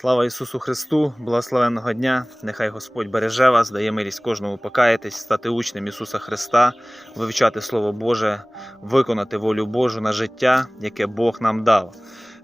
Слава Ісусу Христу, благословенного дня! Нехай Господь береже вас, дає милість кожному покаятись, стати учнем Ісуса Христа, вивчати Слово Боже, виконати волю Божу на життя, яке Бог нам дав.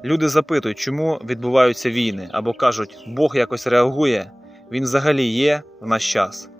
Люди запитують, чому відбуваються війни, або кажуть, Бог якось реагує, Він взагалі є в наш час.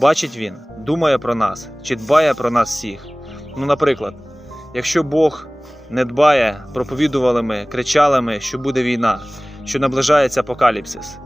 Бачить Він, думає про нас чи дбає про нас всіх. Ну, наприклад, якщо Бог не дбає, проповідували ми, кричали ми, що буде війна, що наближається апокаліпсис,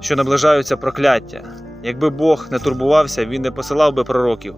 що наближаються прокляття. Якби Бог не турбувався, він не посилав би пророків.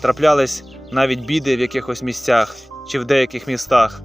Траплялись навіть біди в якихось місцях чи в деяких містах.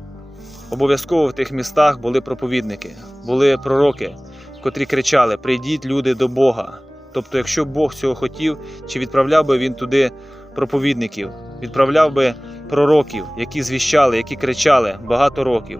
Обов'язково в тих містах були проповідники, були пророки, котрі кричали: Прийдіть, люди, до Бога. Тобто, якщо Бог цього хотів, чи відправляв би він туди проповідників, відправляв би пророків, які звіщали, які кричали багато років.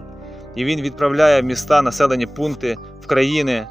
І він відправляє в міста, населені пункти, в країни.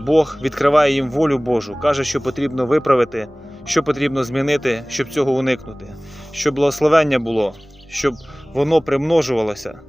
Бог відкриває їм волю Божу, каже, що потрібно виправити, що потрібно змінити, щоб цього уникнути, щоб благословення було, щоб воно примножувалося.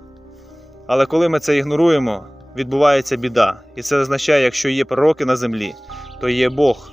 Але коли ми це ігноруємо, відбувається біда. І це означає, якщо є пророки на землі, то є Бог.